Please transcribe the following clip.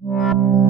Música